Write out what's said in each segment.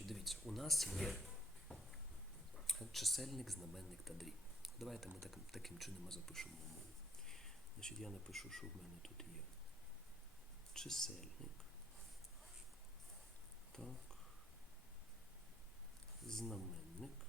Значить, дивіться, у нас є чисельник, знаменник та дріб. Давайте ми так, таким чином запишемо умову. Значить, я напишу, що в мене тут є чисельник. Так. Знаменник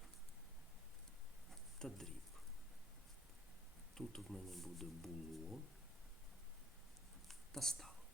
та дріб. Тут в мене буде було та стало.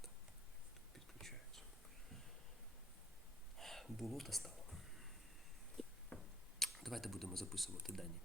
Так, підключається. Було та стало. Давайте будемо записувати дані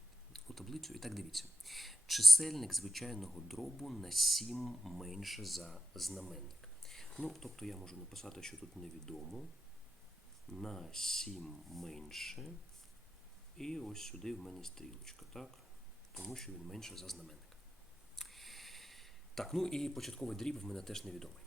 у таблицю. І так дивіться. Чисельник звичайного дробу на 7 менше за знаменник. Ну, тобто я можу написати, що тут невідомо. На 7 менше. І ось сюди в мене стрілочка, так? Тому що він менше за знаменник. Так, ну і початковий дріб в мене теж невідомий.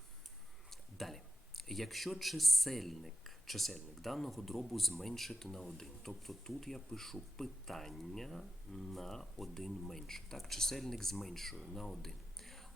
Далі. Якщо чисельник, чисельник даного дробу зменшити на 1, тобто тут я пишу питання на 1 менше. Так, чисельник зменшую на 1.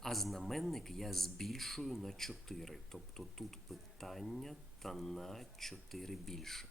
А знаменник я збільшую на 4. Тобто тут питання та на 4 більше.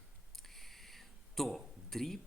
То дріб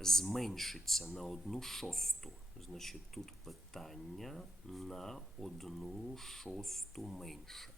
зменшиться на 1 шосту. Значить, тут питання на 1 шосту менше.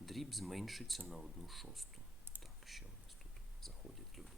Дріб зменшиться на 1 шосту. Так, ще у нас тут заходять люди.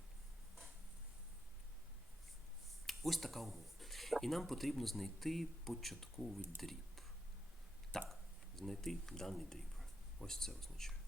Ось така умова. І нам потрібно знайти початковий дріб. Так, знайти даний дріб. Ось це означає.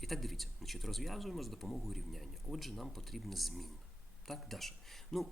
І так дивіться, значить, розв'язуємо з допомогою рівняння. Отже, нам потрібна змінна. Так, Даша? Ну,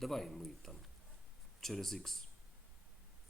давай ми там через х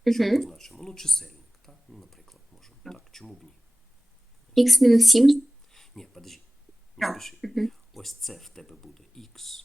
Угу. позначимо. Ну, чисельник, так? Ну, наприклад, можемо. Так, чому б ні? Х мінус 7. Ні, подожди, не А, спіши. мгм. Ось це в тебе буде х,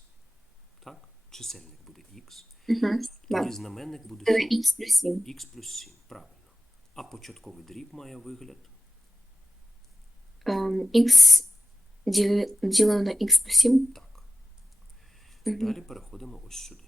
так? Чисельник буде х. Угу. Тоді знаменник буде що? х плюс 7. х плюс 7, правильно. А початковий дріб має вигляд. Ем, Х ділено ділено на х плюс 7. Так. Далі переходимо ось сюди.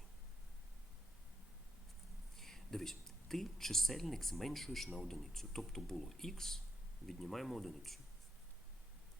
Дивись, ти чисельник зменшуєш на одиницю. Тобто було х, віднімаємо одиницю.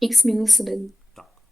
Х мінус 1. Так.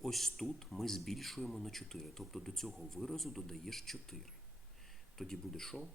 Ось тут ми збільшуємо на 4. Тобто до цього виразу додаєш 4. Тоді буде що?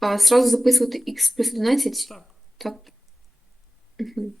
А сразу записувати х плюс 11? Так. Так. Угу.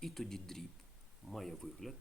І тоді дріб має вигляд.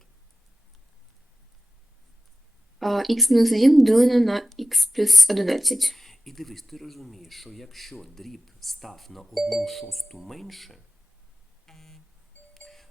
А х мінус 1 ділено на х плюс 11. І дивись, ти розумієш, що якщо дріб став на одну шосту менше,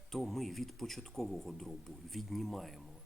то ми від початкового дробу віднімаємо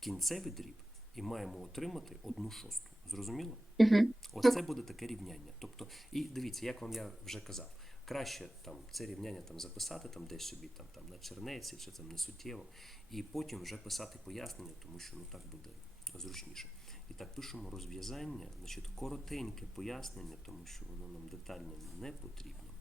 кінцевий дріб і маємо отримати одну шосту. Зрозуміло? Угу. Ось це буде таке рівняння. Тобто, і дивіться, як вам я вже казав, краще там це рівняння там записати там десь собі там, там на чернеці чи там не суттєво, і потім вже писати пояснення, тому що ну так буде зручніше. І так пишемо розв'язання, значить коротеньке пояснення, тому що воно нам детально не потрібно.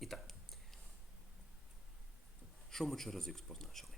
І так, що ми через х позначили?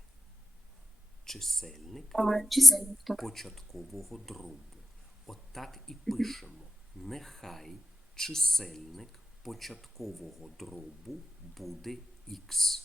Чисельник чисельник, так. початкового дробу. Отак і пишемо. Нехай чисельник початкового дробу буде х.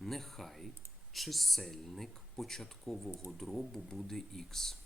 Нехай чисельник початкового дробу буде х.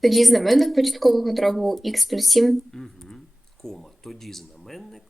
Тоді знаменник початкового дробу х плюс 7. Угу. Кома. Тоді знаменник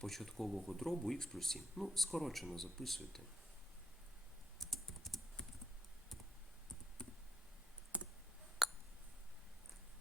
початкового дробу х плюс 7. Ну, скорочено записуйте.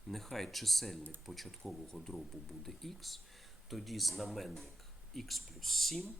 Нехай чисельник початкового дробу буде х, тоді знаменник х плюс 7,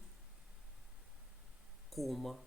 кома,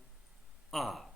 а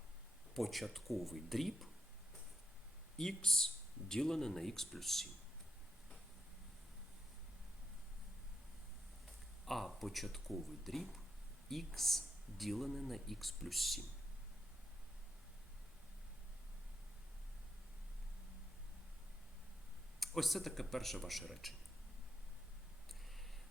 початковий дріб х ділене на х плюс 7. А початковий дріб х ділене на х плюс 7. Ось це таке перше ваше речення.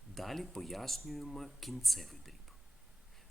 Далі пояснюємо кінцевий дріб.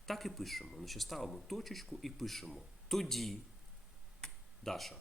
Так і пишемо. Значить, ставимо точечку і пишемо. Тоді Даша.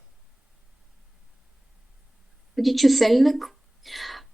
Тоді чисельник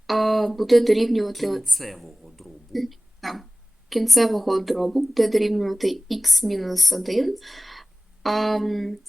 а, буде дорівнювати Кінцевого дробу. так, кінцевого дробу, буде дорівнювати х-1, а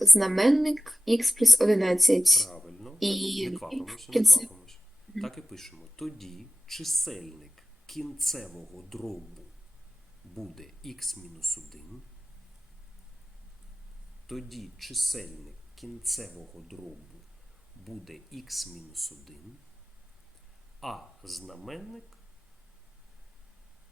знаменник х плюс 11. Правильно. І Не квапимося, не квапимося. Так і пишемо. Тоді чисельник кінцевого дробу буде х-1. Тоді чисельник кінцевого дробу буде х мінус 1. А знаменник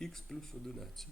х плюс 11.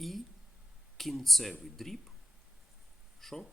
І кінцевий дріб. Що?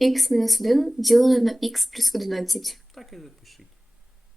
х мінус 1 ділене на х плюс 11. Так і запишіть.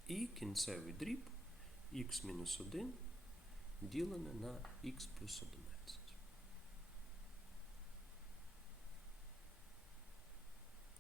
І кінцевий дріб х мінус 1 ділене на х плюс 11.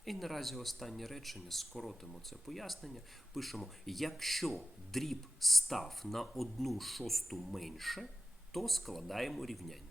І наразі останнє речення скоротимо це пояснення. Пишемо: якщо дріб став на одну шосту менше, то складаємо рівняння.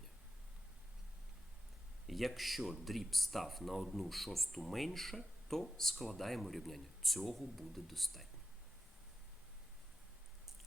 Якщо дріб став на одну шосту менше, то складаємо рівняння. Цього буде достатньо.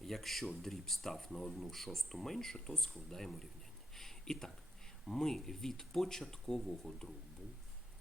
Якщо дріб став на одну шосту менше, то складаємо рівняння. І так, ми від початкового дробу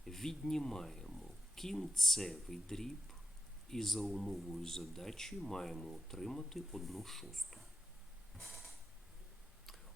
віднімаємо кінцевий дріб і за умовою задачі маємо отримати одну шосту.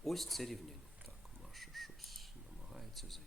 Ось це рівняння. Так, Маша щось намагається зайти.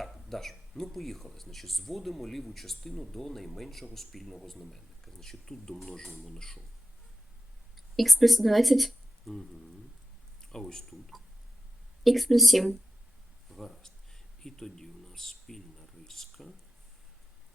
Так, Даш, ну поїхали. Значить, зводимо ліву частину до найменшого спільного знаменника. Значить, тут домножуємо на що? х плюс 11, Угу. А ось тут. х плюс 7. Гаразд. І тоді у нас спільна риска.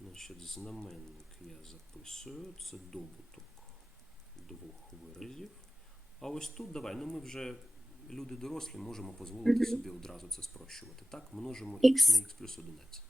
Значить, знаменник я записую. Це добуток двох виразів. А ось тут давай, ну ми вже люди дорослі, можемо дозволити собі одразу це спрощувати. Так, множимо х на х плюс 11.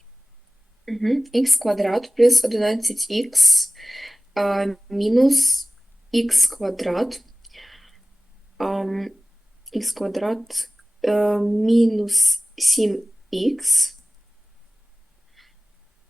Угу. х квадрат плюс 11х а, мінус х квадрат. ам, х квадрат е, мінус 7х.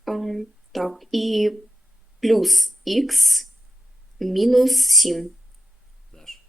Ам, так, і плюс х мінус 7. Даш,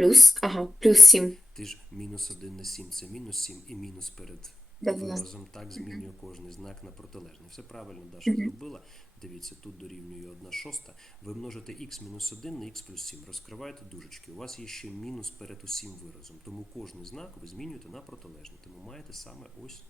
Плюс, ага, плюс 7. ти ж мінус 1 на 7 це мінус 7 і мінус перед Да, виразом так змінює кожний знак на протилежний. Все правильно Даша зробила. Дивіться, тут дорівнює 1 шоста. Ви множите х мінус 1 на х плюс 7. Розкриваєте дужечки. У вас є ще мінус перед усім виразом. Тому кожний знак ви змінюєте на протилежний. Тому маєте саме ось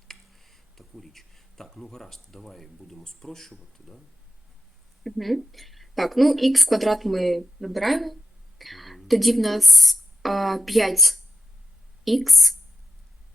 таку річ. Так, ну гаразд, давай будемо спрощувати. Да? Угу. Так, ну х квадрат ми вибираємо. Тоді в нас а, 5х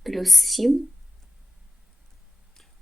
плюс 7.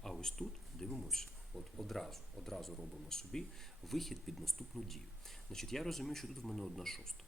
А ось тут дивимося. От одразу, одразу робимо собі вихід під наступну дію. Значить, я розумію, що тут в мене одна шоста.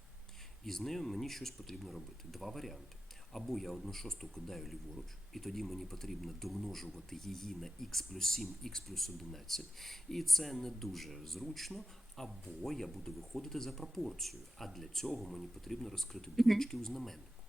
І з нею мені щось потрібно робити. Два варіанти. Або я одну шосту кидаю ліворуч, і тоді мені потрібно домножувати її на х плюс 7, х плюс 11. І це не дуже зручно. Або я буду виходити за пропорцією. А для цього мені потрібно розкрити дужечки у знаменнику.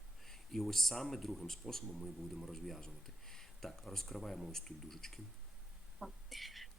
І ось саме другим способом ми будемо розв'язувати. Так, розкриваємо ось тут дужечки.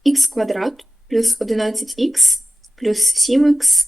х квадрат плюс 11х плюс 7х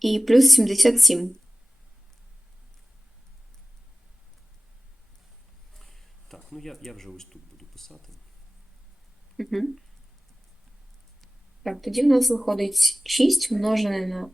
і плюс 77. Так, ну я, я вже ось тут буду писати. Угу. Так, тоді в нас виходить 6 множене на...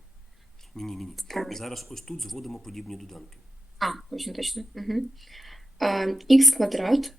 Ні, ні, ні, ні. Зараз ось тут зводимо подібні доданки. А, точно, точно. Угу. Х квадрат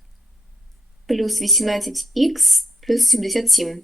плюс 18х плюс 77.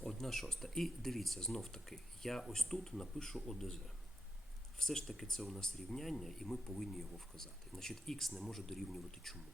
Одна шоста. І дивіться, знов таки, я ось тут напишу ОДЗ. Все ж таки це у нас рівняння, і ми повинні його вказати. Значить, х не може дорівнювати чому?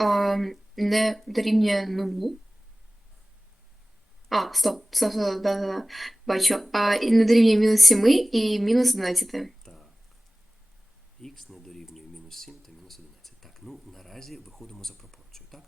А, не дорівнює нулю. А, стоп, стоп, стоп, да, да, да. Бачу. А, не дорівнює мінус 7 і мінус 11. Так. х не дорівнює мінус 7 та мінус 11. Так, ну наразі виходимо за пропорцію, так?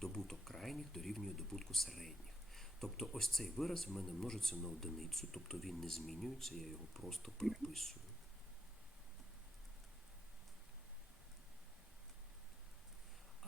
Добуток крайніх дорівнює добутку середніх. Тобто ось цей вираз в мене множиться на одиницю, тобто він не змінюється, я його просто переписую.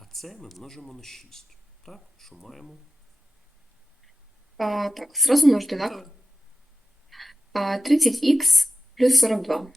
А це ми множимо на 6. Так, що маємо? А, так, сразу множити, так? А, 30х плюс 42.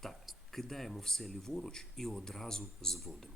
Так, кидаємо все ліворуч і одразу зводимо.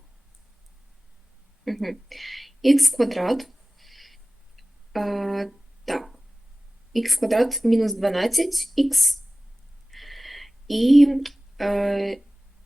Угу. х квадрат. А, так. х квадрат мінус 12х. І е,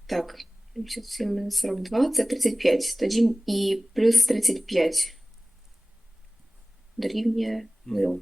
так, 77 мінус 42 це 35. Тоді і плюс 35 дорівнює 0. Мгм.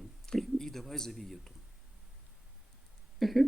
І давай завієту. Угу.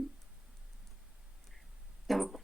Так.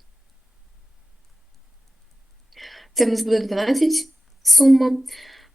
Це в нас буде 12 сума,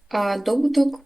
а добуток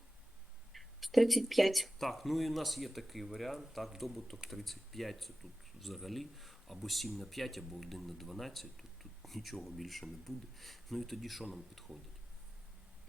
35. Так, ну і в нас є такий варіант, так, добуток 35 це тут взагалі або 7 на 5, або 1 на 12, тут, тут нічого більше не буде. Ну і тоді що нам підходить?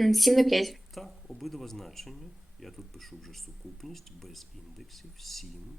М, 7 на 5. Так, обидва значення. Я тут пишу вже сукупність без індексів 7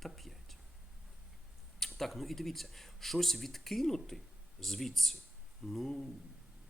та 5. Так, ну і дивіться, щось відкинути звідси. Ну,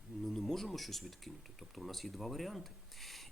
ну не можемо щось відкинути. Тобто у нас є два варіанти.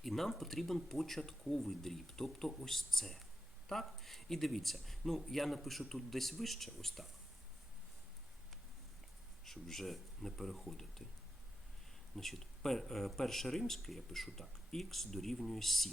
І нам потрібен початковий дріб, тобто ось це. Так? І дивіться, ну я напишу тут десь вище, ось так. Щоб вже не переходити. Значить, пер, е, перше римське я пишу так: х дорівнює 7.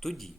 Тоді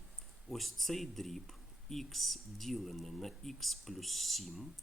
ось цей дріб х ділене на х плюс 7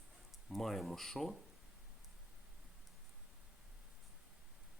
маємо що?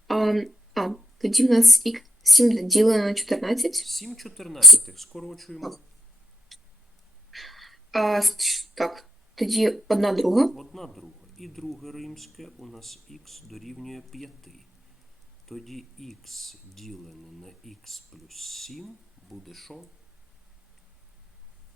А, а, тоді в нас х 7 ділено на 14. 7 чотирнадцятих скорочуємо. А, так, тоді одна друга. Одна друга. І друге римське у нас х дорівнює 5. Тоді х ділене на х плюс 7 буде що?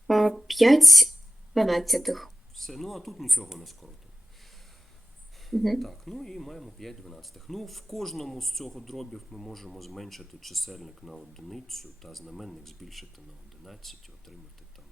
А, 5 дванадцятих. Все. Ну а тут нічого не скоротимо. Угу. Так, ну і маємо 5 дванадцятих. Ну, в кожному з цього дробів ми можемо зменшити чисельник на одиницю та знаменник збільшити на 11 і отримати там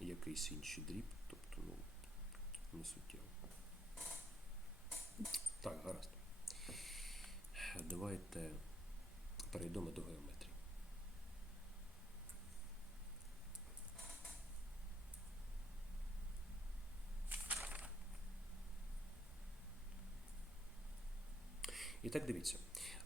якийсь інший дріб. Не суттєво. Так, гаразд. Давайте перейдемо до геометрії. І так дивіться.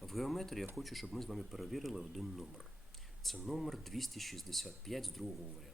В геометрії я хочу, щоб ми з вами перевірили один номер. Це номер 265 з другого варіанту.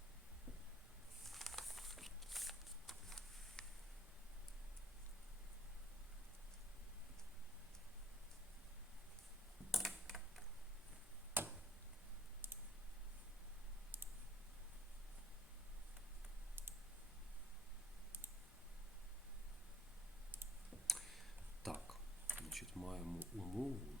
Так, значить, маємо умову.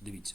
Дивіться.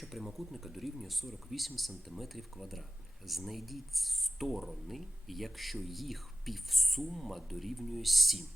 Площа прямокутника дорівнює 48 см квадратних. Знайдіть сторони, якщо їх півсума дорівнює 7.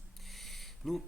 Ну,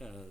я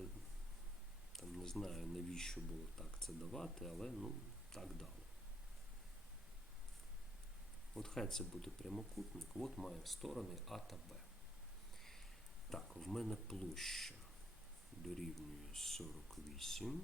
там не знаю, навіщо було так це давати, але ну, так дало. От хай це буде прямокутник, от має сторони А та Б. Так, в мене площа дорівнює 48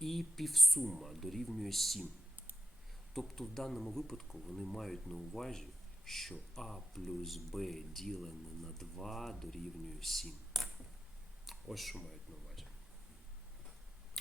і півсума дорівнює 7. Тобто в даному випадку вони мають на увазі, що А плюс Б ділене на 2 дорівнює 7. Ось що мають на увазі.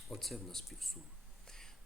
Оце в нас півсума.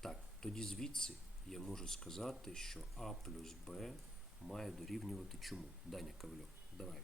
Так, тоді звідси я можу сказати, що А плюс Б має дорівнювати чому? Даня Кавельов, давай.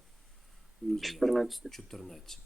14. 14.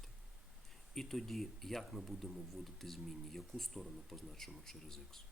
І тоді, як ми будемо вводити змінні? Яку сторону позначимо через х?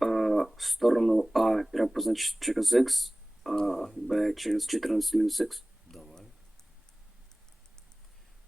А, сторону А треба позначити через X, а Б через 14 мінус X. Давай.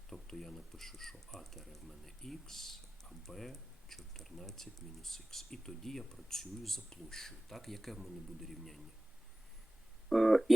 Тобто я напишу, що А тере в мене х, а Б 14. 14 мінус х. І тоді я працюю за площею. Так, яке в мене буде рівняння?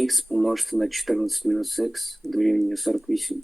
Х помножити на 14 мінус х дорівнює 48.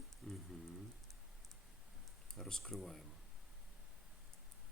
Розкриваємо.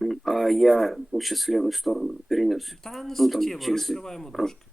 М, А я, получается, в левую сторону перенес. Та не Ну, там суттєво, через- розкриваємо а. дужки.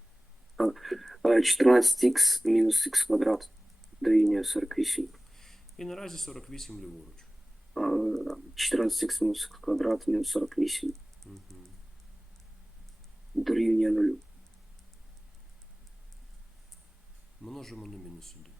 Е, 14х мінус х квадрат дорівнює 48. І наразі 48 ліворуч. А, 14х мінус х квадрат мінус 48 дорівнює 0. Множимо на мінус 1.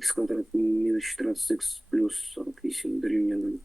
Х квадрат мінус 14х плюс 48 дорівнює 0.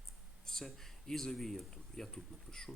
Все. І за вієтом. Я тут напишу,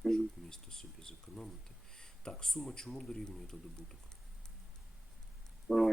щоб місто собі зекономити. Так, сума чому дорівнює то добуток?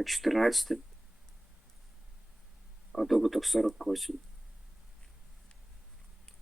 14. А добуток 48.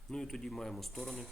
Ну і тоді маємо сторони.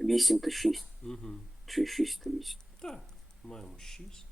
8 та 6. Угу. Чи 6 та 8. Так, маємо 6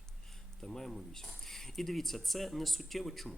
та маємо 8. І дивіться, це не суттєво чому?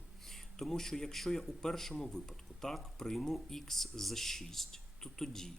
Тому що якщо я у першому випадку так прийму х за 6, то тоді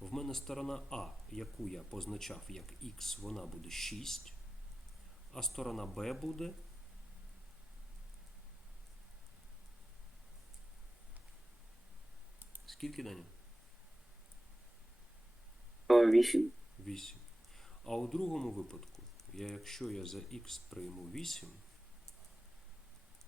в мене сторона А, яку я позначав як х, вона буде 6, а сторона Б буде. Скільки Даня? 8. 8. А у другому випадку, я, якщо я за х прийму 8,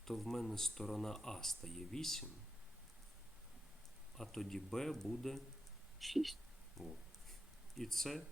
то в мене сторона А стає 8, а тоді Б буде 6. О. І це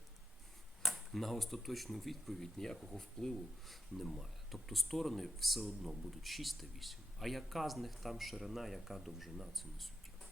на остаточну відповідь ніякого впливу немає. Тобто сторони все одно будуть 6 та 8. А яка з них там ширина, яка довжина, це не суттєво.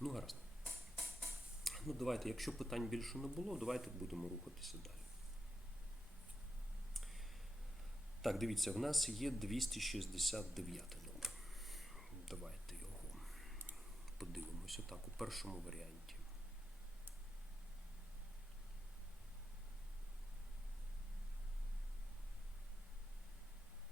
Ну, гаразд. Ну, давайте, якщо питань більше не було, давайте будемо рухатися далі. Так, дивіться, в нас є 269 номер. Давайте його подивимося так у першому варіанті.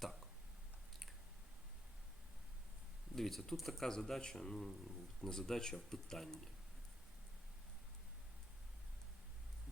Так. Дивіться, тут така задача, ну, не задача, а питання.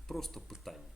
Просто питання.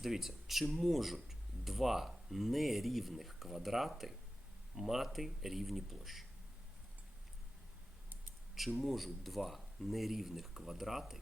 Дивіться, чи можуть два нерівних квадрати мати рівні площі? Чи можуть два нерівних квадрати,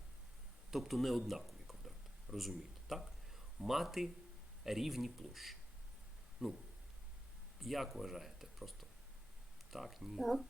тобто не однакові квадрати, розумієте, так? Мати рівні площі? Ну, як вважаєте? Просто так, ні. Так.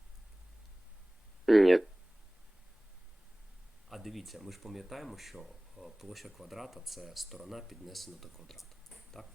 А дивіться, ми ж пам'ятаємо, що е, площа квадрата це сторона піднесена до квадрата. Так?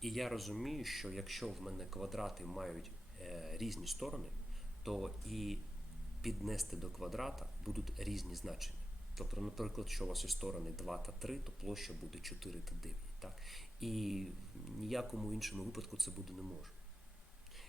І я розумію, що якщо в мене квадрати мають е, різні сторони, то і піднести до квадрата будуть різні значення. Тобто, наприклад, що у вас є сторони 2 та 3, то площа буде 4 та 9. Так? І в ніякому іншому випадку це буде не може.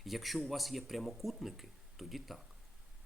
Якщо у вас є прямокутники, тоді так.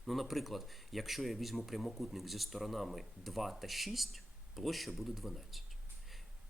Ну, наприклад, якщо я візьму прямокутник зі сторонами 2 та 6, площа буде 12.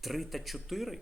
3 та 4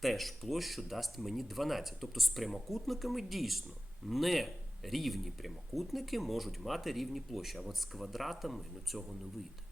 теж площу дасть мені 12. Тобто з прямокутниками дійсно не рівні прямокутники можуть мати рівні площі. А от з квадратами ну, цього не вийде.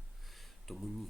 Тому ні.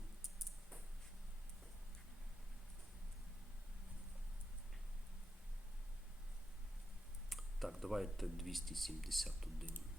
Так, давайте 271.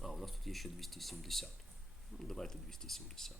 А, у нас тут є ще 270. Ну, давайте 270.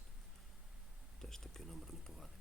Теж такий номер непоганий.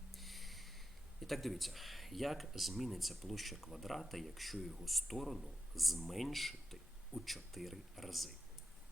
І так дивіться, як зміниться площа квадрата, якщо його сторону зменшити у 4 рази.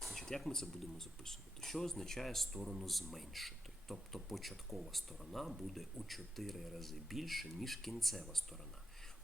Значить, як ми це будемо записувати? Що означає сторону зменшити? Тобто початкова сторона буде у 4 рази більше, ніж кінцева сторона.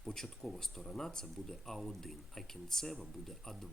Початкова сторона це буде А1, а кінцева буде А2.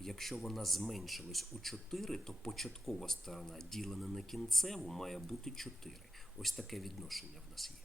Якщо вона зменшилась у 4, то початкова сторона ділена на кінцеву має бути 4. Ось таке відношення в нас є.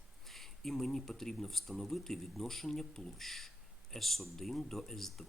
І мені потрібно встановити відношення площ S1 до S2.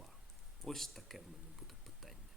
Ось таке в мене буде питання.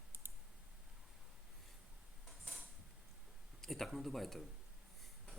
І так, ну давайте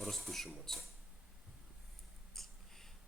розпишемо це.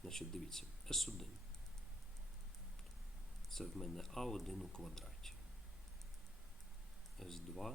Значить, дивіться, S1. Це в мене А1 у квадраті. S2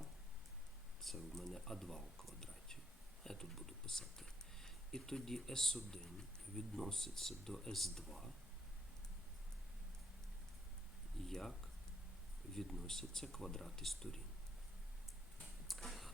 це в мене А2 у квадраті. Я тут буду писати. І тоді S1 відноситься до S2 як відносяться квадрати сторін.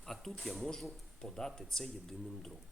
А тут я можу подати це єдиним дробом.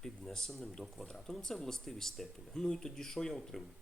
Піднесеним до квадрату. Ну це властивість степеня. Ну і тоді що я отримую?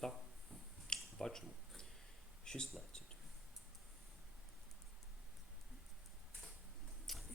Так, бачимо. 16.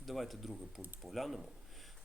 І давайте другий пункт поглянемо.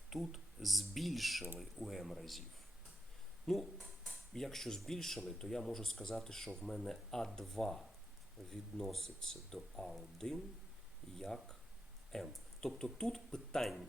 Тут збільшили у m разів. Ну, якщо збільшили, то я можу сказати, що в мене А2 відноситься до А1 як m. Тобто тут питання,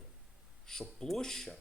що площа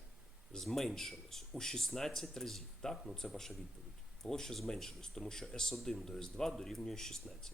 зменшилась у 16 разів. Так? Ну, це ваша відповідь. Площа зменшилась, тому що S1 до S2 дорівнює 16.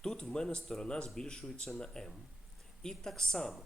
Тут в мене сторона збільшується на m. І так само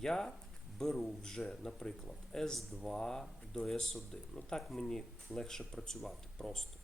я беру вже, наприклад, S2 до S1. Ну так мені легше працювати просто.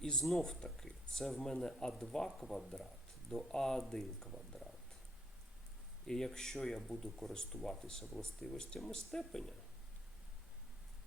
І знов таки, це в мене А2 квадрат до А1 квадрат. І якщо я буду користуватися властивостями степеня,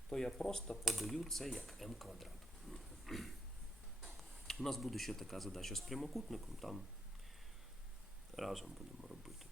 то я просто подаю це як m квадрат. У нас буде ще така задача з прямокутником, там разом будемо робити.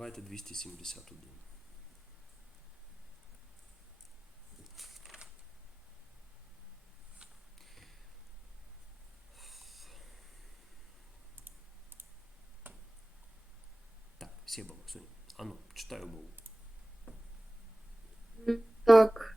Давайте 271. Так, Себова, Соня. Ану, читаю мову. Так.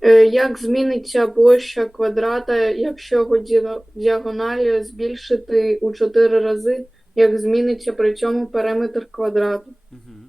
Е, Як зміниться площа квадрата, якщо його ді- діагональ збільшити у 4 рази, як зміниться при цьому периметр квадрату? Угу.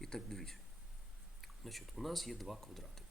І так дивіться. Значить, у нас є два квадрати.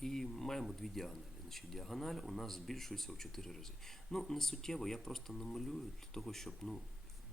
І маємо дві діагоналі. Значить, діагональ у нас збільшується у 4 рази. Ну, не суттєво, я просто намалюю для того, щоб ну,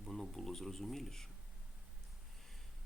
воно було зрозуміліше.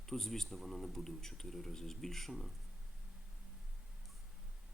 Тут, звісно, воно не буде у 4 рази збільшено.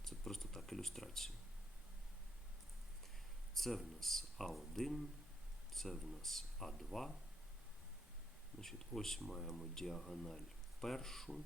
Це просто так ілюстрація. Це в нас А1, це в нас А2. Значить, ось маємо діагональ першу.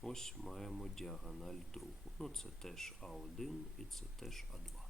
Ось маємо діагональ другу. Ну, це теж А1 і це теж А2.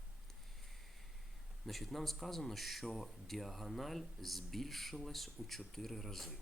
Значить, нам сказано, що діагональ збільшилась у 4 рази.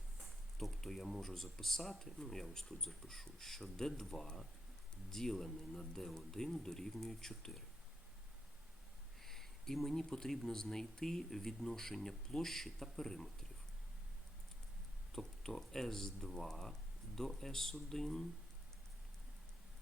Тобто я можу записати, ну я ось тут запишу, що D2 ділене на D1 дорівнює 4. І мені потрібно знайти відношення площі та периметрів. Тобто S2 до S1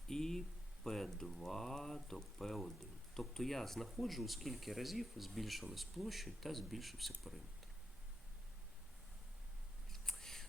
і P2 до P1. Тобто я знаходжу, скільки разів збільшилась площа та збільшився периметр.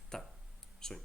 Так, Сонь,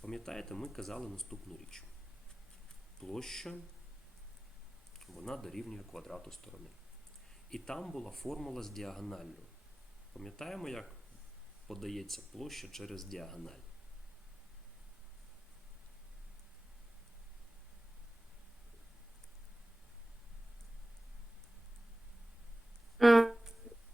пам'ятаєте, ми казали наступну річ. Площа, вона дорівнює квадрату сторони. І там була формула з діагоналлю. Пам'ятаємо, як подається площа через діагональ?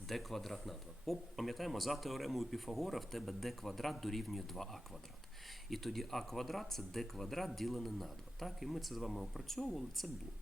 D квадрат на 2. Пам'ятаємо, за теоремою Піфагора в тебе d квадрат дорівнює 2а квадрат. І тоді а квадрат це d квадрат ділене на 2. Так? І ми це з вами опрацьовували, це було.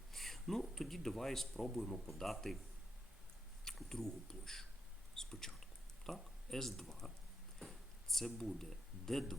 Ну, тоді давай спробуємо подати другу площу спочатку. Так? S2 це буде d2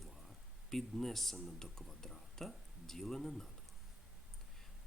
піднесене до квадрата ділене на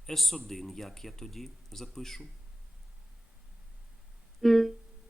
2. S1, як я тоді запишу?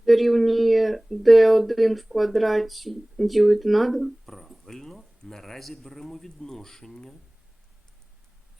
Дорівнює D1 в квадраті ділити на 2. Правильно, наразі беремо відношення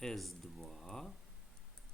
S2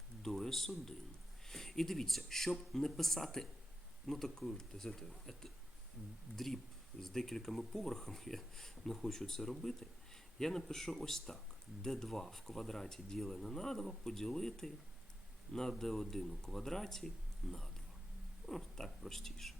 до S1. І дивіться, щоб не писати ну таку знаєте, ет- дріб з декількома поверхами, я не хочу це робити. Я напишу ось так: d2 в квадраті ділене на 2 поділити на d1 у квадраті на 2. Ну, так простіше.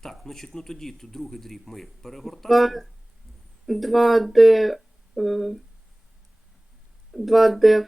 Так, значить, ну тоді то другий дріб ми перегортаємо. 2D, е, 2D,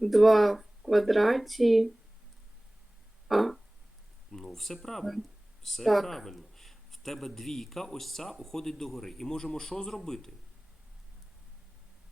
2 в квадраті. А, Ну, все правильно. Все Так. правильно. В тебе двійка, ось ця уходить догори. І можемо що зробити?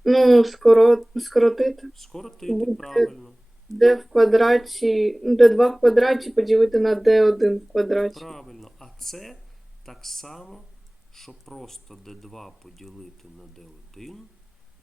ну, скоро, скоротити. Скоротити, Буде. правильно. D в квадраті, ну, D2 в квадраті поділити на D1 в квадраті. Правильно. А це так само, що просто d2 поділити на d1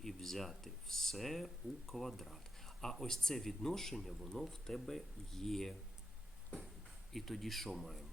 і взяти все у квадрат. А ось це відношення, воно в тебе є. І тоді що маємо?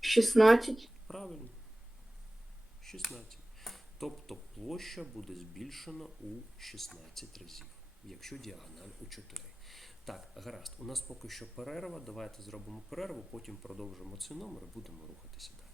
16. Правильно. 16. Тобто площа буде збільшена у 16 разів, якщо діагональ у 4. Так, гаразд. У нас поки що перерва. Давайте зробимо перерву, потім продовжимо ці номери, будемо рухатися далі.